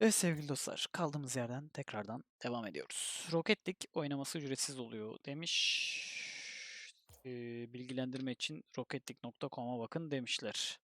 Evet sevgili dostlar, kaldığımız yerden tekrardan devam ediyoruz. Rocket League oynaması ücretsiz oluyor demiş. Eee, bilgilendirme için rocketleague.com'a bakın demişler.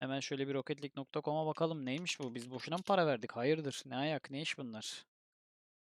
Hemen şöyle bir rocketleague.com'a bakalım. Neymiş bu? Biz boşuna mı para verdik? Hayırdır? Ne ayak? Ne iş bunlar?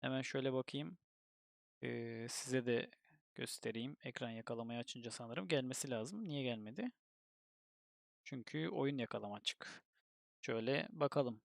Hemen şöyle bakayım. Eee, size de göstereyim. Ekran yakalamayı açınca sanırım gelmesi lazım. Niye gelmedi? Çünkü oyun yakalama açık. Şöyle bakalım.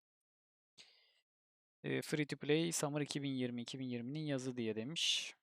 Eee, Free to Play Summer 2020 2020'nin yazı diye demiş.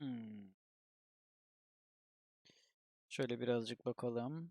Hmm. Şöyle birazcık bakalım.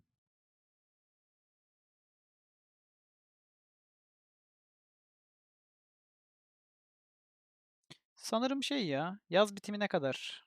Sanırım şey ya, yaz bitimine kadar.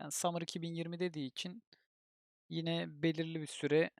Yani Summer 2020 dediği için yine belirli bir süre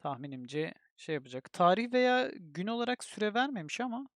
tahminimce şey yapacak. Tarih veya gün olarak süre vermemiş ama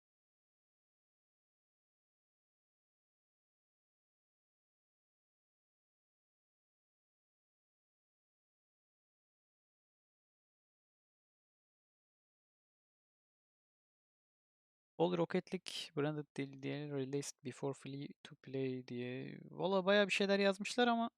All Rocket branded değil diye released before free to play diye. Valla bayağı bir şeyler yazmışlar ama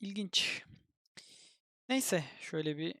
ilginç. Neyse şöyle bir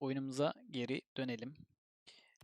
oyunumuza geri dönelim.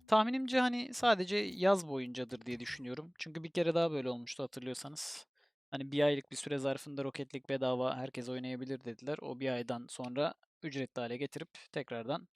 Tahminimce hani sadece yaz boyuncadır diye düşünüyorum. Çünkü bir kere daha böyle olmuştu hatırlıyorsanız. Hani bir aylık bir süre zarfında Rocket League bedava herkes oynayabilir dediler. O bir aydan sonra ücretli hale getirip tekrardan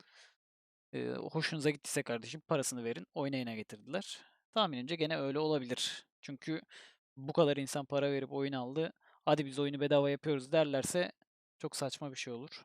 e, hoşunuza gittiyse kardeşim parasını verin oynayına getirdiler. Tahminimce gene öyle olabilir. Çünkü bu kadar insan para verip oyun aldı. Hadi biz oyunu bedava yapıyoruz derlerse çok saçma bir şey olur.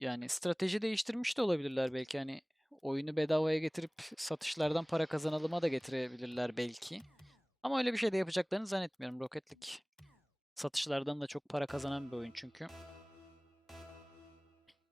Yani strateji değiştirmiş de olabilirler belki hani oyunu bedavaya getirip satışlardan para kazanalıma da getirebilirler belki. Ama öyle bir şey de yapacaklarını zannetmiyorum. Rocket League satışlardan da çok para kazanan bir oyun çünkü.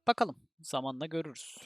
Bakalım. Zamanla görürüz.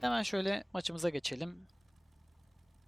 Hemen şöyle maçımıza geçelim.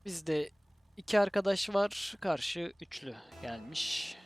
Bizde iki arkadaş var. Karşı üçlü gelmiş.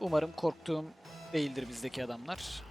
Umarım korktuğum değildir bizdeki adamlar.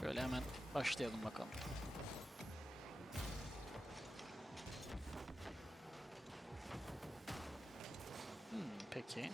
Şöyle hemen başlayalım bakalım. Hmm, peki.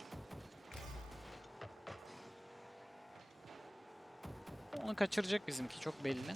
Onu kaçıracak bizimki çok belli.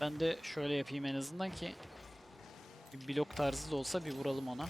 Ben de şöyle yapayım en azından ki bir blok tarzı da olsa bir vuralım ona.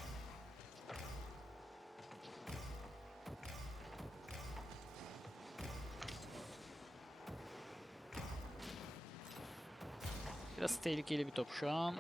Biraz tehlikeli bir top şu an.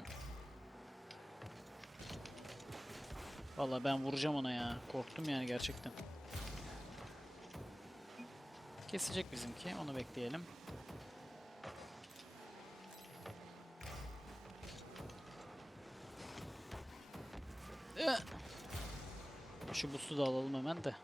Vallahi ben vuracağım ona ya. Korktum yani gerçekten. Kesecek bizimki. Onu bekleyelim. Ee, Şu boost'u da alalım hemen de.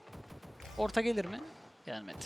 Orta gelir mi? Gelmedi.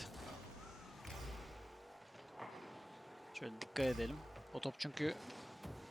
Şöyle dikkat edelim. O top çünkü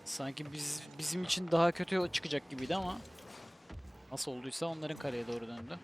sanki biz bizim için daha kötü çıkacak gibiydi ama nasıl olduysa onların kaleye doğru döndü.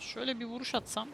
Şöyle bir vuruş atsam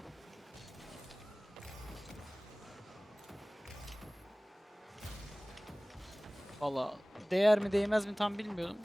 Valla değer mi değmez mi tam bilmiyorum.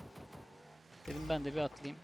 Dedim ben de bir atlayayım.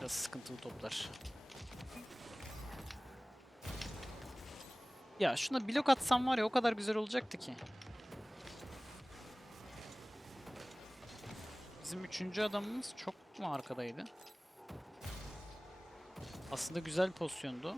Biraz sıkıntılı toplar. Ya şuna blok atsam var ya o kadar güzel olacaktı ki. Bizim üçüncü adamımız çok mu arkadaydı? Aslında güzel pozisyondu.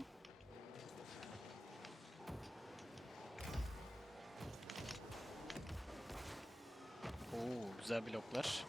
Oo, güzel bloklar.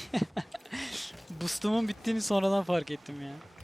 Boost'umun bittiğini sonradan fark ettim ya.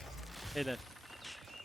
Helal.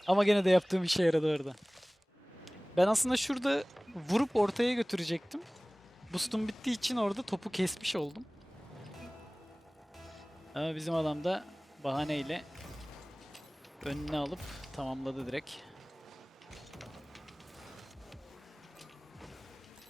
Ama gene de yaptığım işe yaradı orada. Ben aslında şurada vurup ortaya götürecektim. Boost'um bittiği için orada topu kesmiş oldum. Ama bizim adam da bahaneyle önüne alıp tamamladı direkt.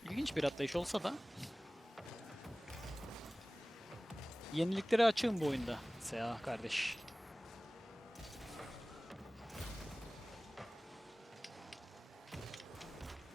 İlginç bir atlayış olsa da yeniliklere açığım bu oyunda. Seha kardeş.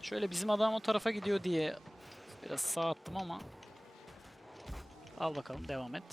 Şöyle bizim adam o tarafa gidiyor diye biraz sağ attım ama al bakalım devam et.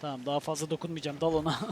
Tamam daha fazla dokunmayacağım dal ona.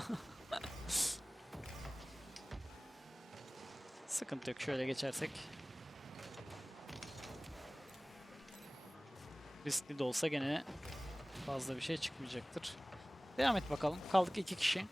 Sıkıntı yok şöyle geçersek. Riskli de olsa gene fazla bir şey çıkmayacaktır. Devam et bakalım. Kaldık iki kişi.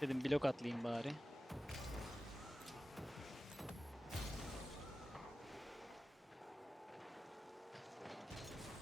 Dedim blok atlayayım bari.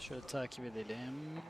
Şöyle takip edelim.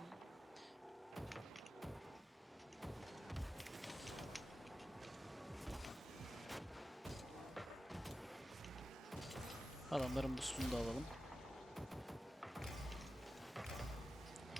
Adamların boostunu da alalım.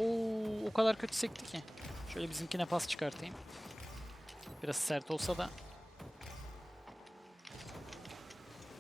Oo, o kadar kötü sekti ki. Şöyle bizimkine pas çıkartayım. Biraz sert olsa da.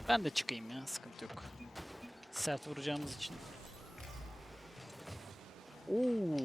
Ben de çıkayım ya, sıkıntı yok. Sert vuracağımız için. Oo.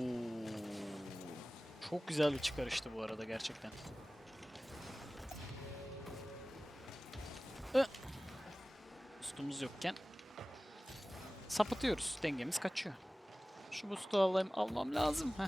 Çok güzel bir çıkarıştı bu arada gerçekten. Ö. Boostumuz yokken sapıtıyoruz. Dengemiz kaçıyor. Şu boost'u alayım, almam lazım. Heh.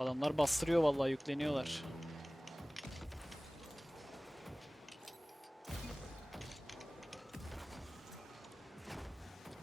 Adamlar bastırıyor vallahi yükleniyorlar.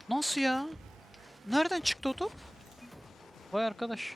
Nasıl ya? Nereden çıktı o top? Vay arkadaş.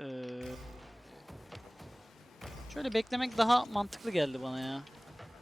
Ee, şöyle beklemek daha mantıklı geldi bana ya.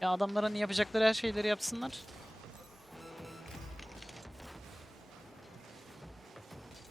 Ya adamların yapacakları her şeyleri yapsınlar.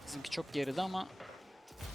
Bizimki çok geride ama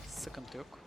sıkıntı yok.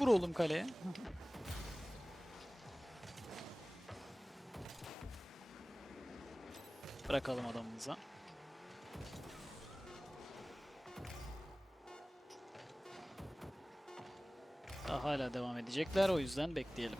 Vur oğlum kaleye. Bırakalım adamımıza. Hala devam edecekler o yüzden bekleyelim.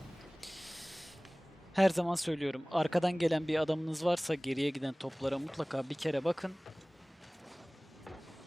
Her zaman söylüyorum arkadan gelen bir adamınız varsa geriye giden toplara mutlaka bir kere bakın.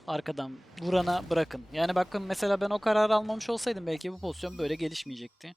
Arkadan vurana bırakın. Yani bakın mesela ben o kararı almamış olsaydım belki bu pozisyon böyle gelişmeyecekti.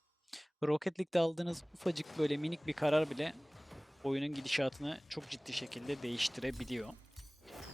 Rocket League'de aldığınız ufacık böyle minik bir karar bile oyunun gidişatını çok ciddi şekilde değiştirebiliyor.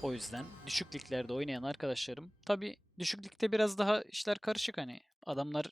O yüzden düşük liglerde oynayan arkadaşlarım tabi düşük ligde biraz daha işler karışık hani adamlar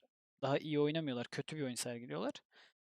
daha iyi oynamıyorlar, kötü bir oyun sergiliyorlar.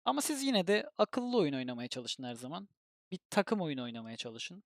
Ama siz yine de akıllı oyun oynamaya çalışın her zaman. Bir takım oyunu oynamaya çalışın.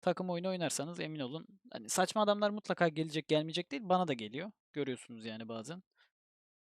Takım oyunu oynarsanız emin olun. Hani saçma adamlar mutlaka gelecek gelmeyecek değil bana da geliyor. Görüyorsunuz yani bazen.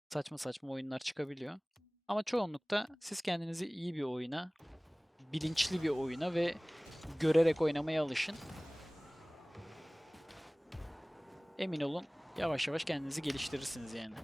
Saçma saçma oyunlar çıkabiliyor. Ama çoğunlukta siz kendinizi iyi bir oyuna, bilinçli bir oyuna ve görerek oynamaya alışın. Emin olun yavaş yavaş kendinizi geliştirirsiniz yani.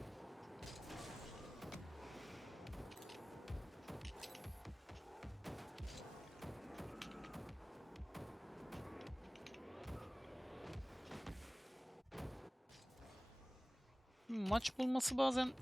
Maç bulması bazen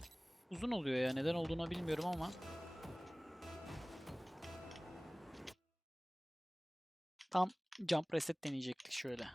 uzun oluyor ya. Neden olduğunu bilmiyorum ama. Tam jump reset deneyecektik şöyle.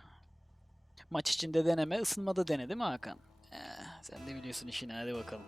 Maç içinde deneme, ısınmada dene değil mi Hakan? Eh, sen de biliyorsun işini hadi bakalım.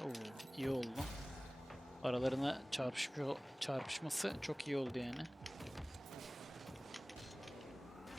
Oo, iyi oldu. Aralarına çarpışıyor, çarpışması çok iyi oldu yani.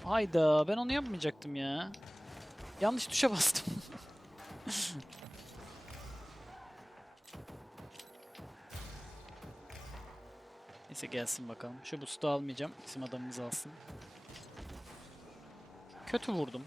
Hayda ben onu yapmayacaktım ya. Yanlış tuşa bastım. Neyse gelsin bakalım. Şu boost'u almayacağım. Bizim adamımız alsın. Kötü vurdum.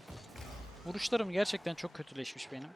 Vuruşlarım gerçekten çok kötüleşmiş benim.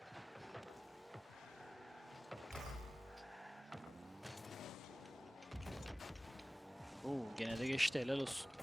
Oo, gene de geçti helal olsun.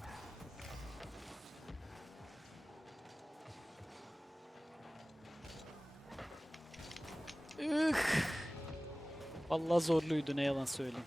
Vallahi zorluydu ne yalan söyleyeyim.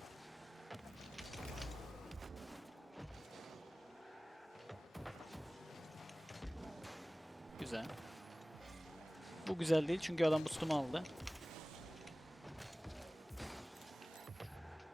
Güzel. Bu güzel değil çünkü adam boostumu aldı.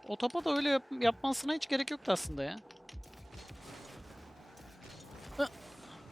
O topa da öyle yap yapmasına hiç gerek yoktu aslında ya.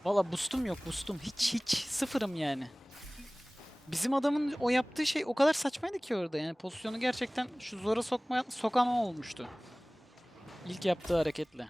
Valla boostum yok boostum. Hiç hiç sıfırım yani. Bizim adamın o yaptığı şey o kadar saçmaydı ki orada yani pozisyonu gerçekten şu zora sokma sokama olmuştu. İlk yaptığı hareketle.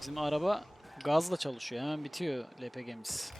Bizim araba gazla çalışıyor. Hemen bitiyor LPG'miz.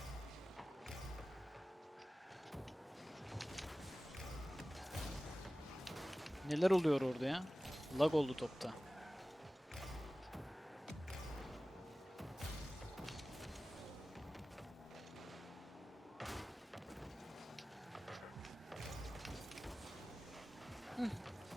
Neler oluyor orada ya? Lag oldu topta.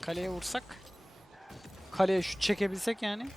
Kaleye vursak. Kaleye şut çekebilsek yani.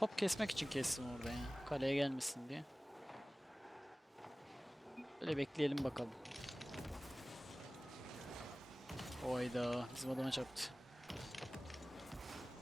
Top kesmek için kestim orada ya. Kaleye gelmesin diye. Böyle bekleyelim bakalım. Oyda bizim adama çarptı.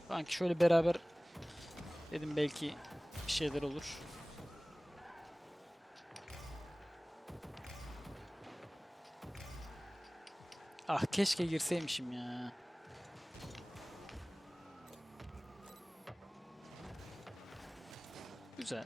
Sanki şöyle beraber dedim belki bir şeyler olur. Ah keşke girseymişim ya. Güzel.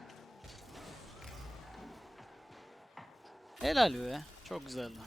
Helal be. Çok güzeldi.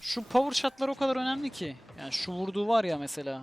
Şu power shotlar o kadar önemli ki. Yani şu vurduğu var ya mesela.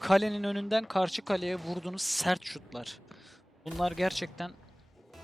Kalenin önünden karşı kaleye vurduğunuz sert şutlar. Bunlar gerçekten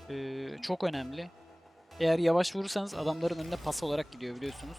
eee, çok önemli. Eğer yavaş vurursanız adamların önüne pas olarak gidiyor biliyorsunuz.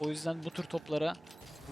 O yüzden bu tür toplara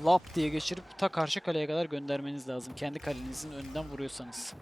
lap diye geçirip ta karşı kaleye kadar göndermeniz lazım. Kendi kalenizin önünden vuruyorsanız.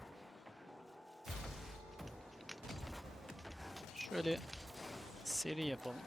Şöyle seri yapalım.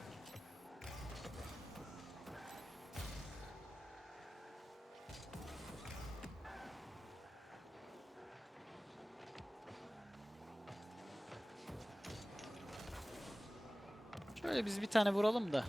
Şöyle biz bir tane vuralım da.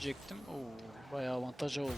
Diyecektim. Oo, bayağı avantajı oldu.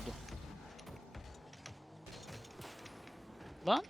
Lan.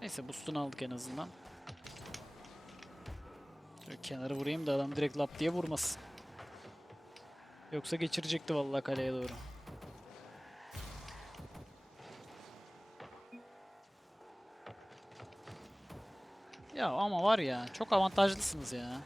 Neyse boost'unu aldık en azından. Şöyle kenara vurayım da adam direkt lap diye vurmasın. Yoksa geçirecekti vallahi kaleye doğru. Ya ama var ya çok avantajlısınız ya.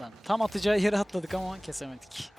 Lan tam atacağı yere atladık ama kesemedik.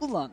Ulan.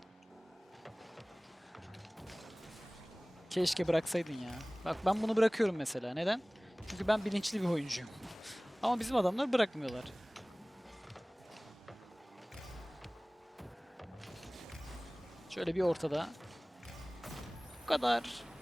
Keşke bıraksaydın ya. Bak ben bunu bırakıyorum mesela. Neden? Çünkü ben bilinçli bir oyuncuyum. Ama bizim adamlar bırakmıyorlar. Şöyle bir ortada. Bu kadar.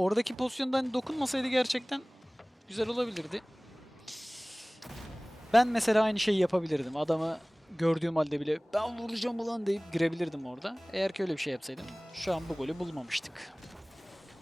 Oradaki pozisyondan dokunmasaydı gerçekten güzel olabilirdi. Ben mesela aynı şeyi yapabilirdim. Adamı gördüğüm halde bile ben vuracağım ulan deyip girebilirdim orada. Eğer ki öyle bir şey yapsaydım şu an bu golü bulmamıştık.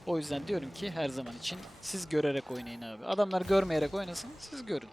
O yüzden diyorum ki her zaman için siz görerek oynayın abi. Adamlar görmeyerek oynasın siz görün.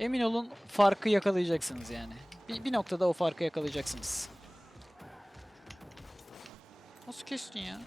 Emin olun farkı yakalayacaksınız yani. Bir, bir noktada o farkı yakalayacaksınız. Nasıl kestin ya?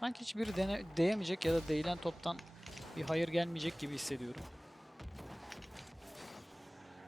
Sanki hiçbiri dene, değemeyecek ya da değilen toptan bir hayır gelmeyecek gibi hissediyorum.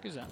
Güzel.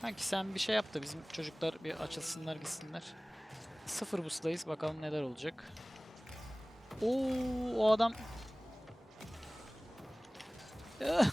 Sanki sen bir şey yap da bizim çocuklar bir açılsınlar gitsinler. Sıfır bus'tayız. Bakalım neler olacak. Oo, o adam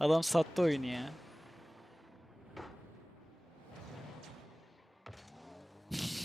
Adam sattı oyunu ya.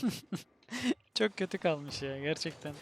Çok kötü kalmış ya gerçekten.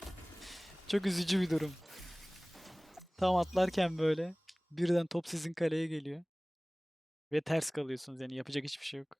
Çok üzücü bir durum. Tam atlarken böyle birden top sizin kaleye geliyor. Ve ters kalıyorsunuz yani yapacak hiçbir şey yok.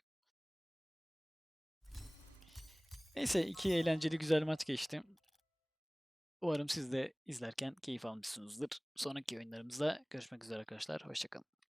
Neyse iki eğlenceli güzel maç geçti. Umarım siz de izlerken keyif almışsınızdır. Sonraki oyunlarımızda görüşmek üzere arkadaşlar. Hoşça kalın.